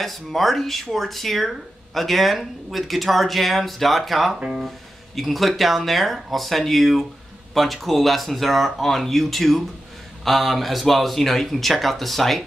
guys? Marty Schwartz here again with GuitarJamz.com. You can click down there. I'll send you a bunch of cool lessons that are on YouTube, um, as well as you know you can check out the site.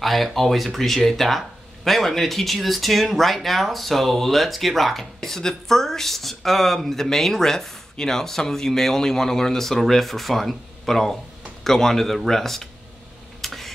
I always appreciate that. But anyway, I'm going to teach you this tune right now, so let's get rocking. So the first, um, the main riff, you know, some of you may only want to learn this little riff for fun, but I'll go on to the rest.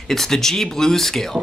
It's the G blues scale.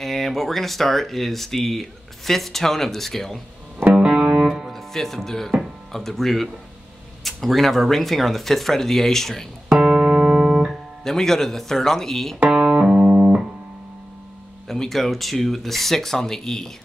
And what we're going to start is the fifth tone of the scale, or the fifth of the of the root. We're going to have our ring finger on the fifth fret of the A string. Then we go to the third on the E. Then we go to the six on the E.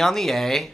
on the A.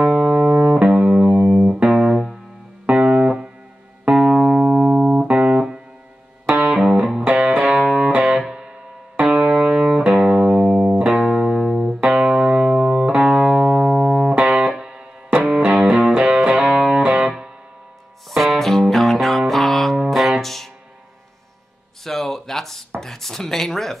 So that's that's the main riff.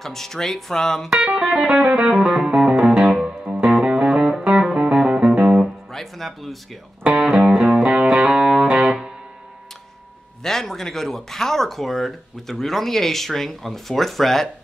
Comes straight from right from that blues scale. Then we're gonna go to a power chord with the root on the A string on the fourth fret.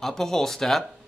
Up a whole step.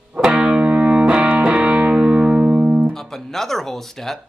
Up another whole step.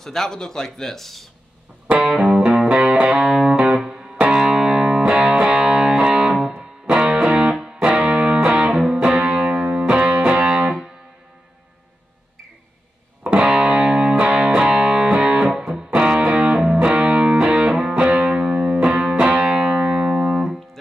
So that would look like this. Then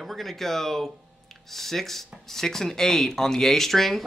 we're gonna go six, six and eight on the A string.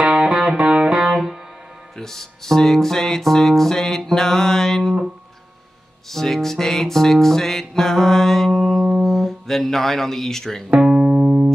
Just six, eight, six, eight, nine. Six, eight, six, eight, nine. Then nine on the E string.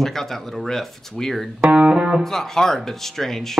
Check out that little riff. It's weird. It's not hard, but it's strange.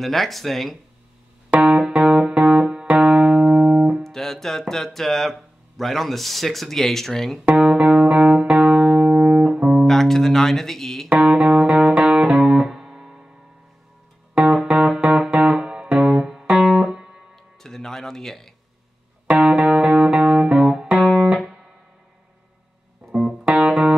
The next thing. Da, da, da, da, right on the six of the A string. Back to the nine of the E. To the nine on the A.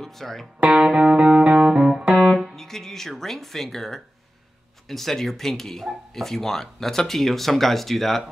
Oops, sorry. You could use your ring finger instead of your pinky if you want. That's up to you. Some guys do that.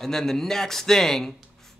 And then the next thing,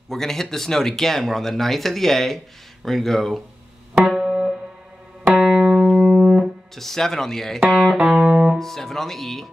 we're gonna hit this note again. We're on the ninth of the A. We're gonna go to seven on the A, seven on the E,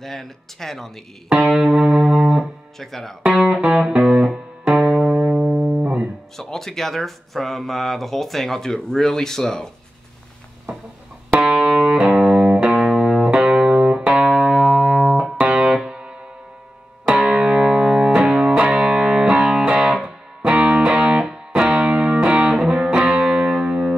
then ten on the E. Check that out. So all together from uh, the whole thing, I'll do it really slow.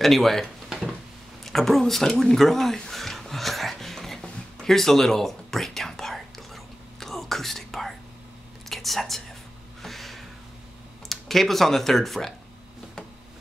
Anyway, I promised I wouldn't cry. Here's the little breakdown part, the little, the little acoustic part. It gets sensitive. Capo's on the third fret.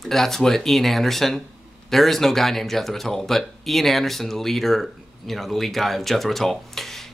That's what Ian Anderson. There is no guy named Jethro Tull, but Ian Anderson, the leader, you know, the lead guy of Jethro Tull,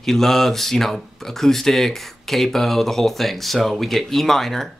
he loves, you know, acoustic, capo, the whole thing. So we get E minor,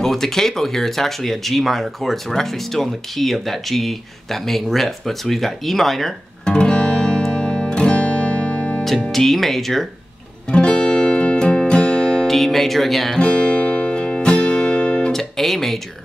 but with the capo here, it's actually a G minor chord, so we're actually still in the key of that G, that main riff. But so we've got E minor to D major, D major again, to A major.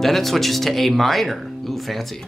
Then it switches to A minor, ooh fancy,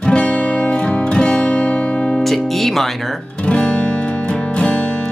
to E minor,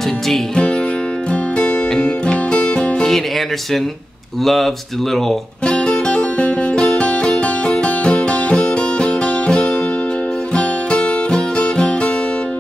to D. Ian Anderson loves the little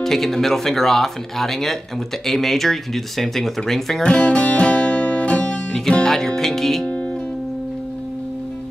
taking the middle finger off and adding it. And with the A major you can do the same thing with the ring finger. And you can add your pinky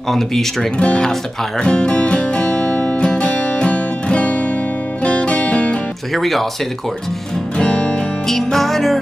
on the B string a half step higher. So here we go. I'll say the chords. E minor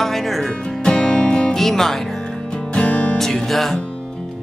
minor E minor to the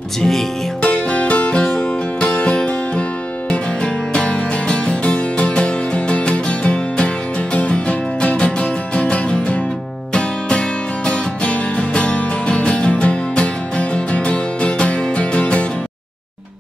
D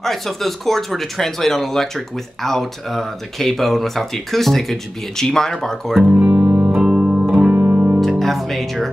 Alright, so if those chords were to translate on electric without uh, the capo and without the acoustic, it would be a G minor bar chord F major,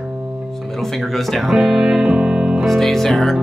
so middle finger goes down, stays there,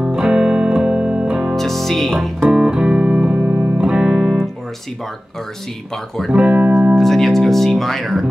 to C, or a C bar, or a C bar chord, because then you have to go C minor,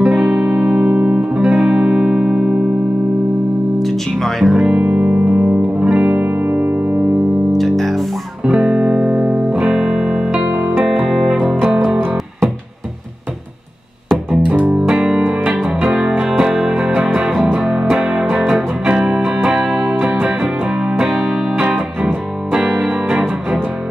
to G minor,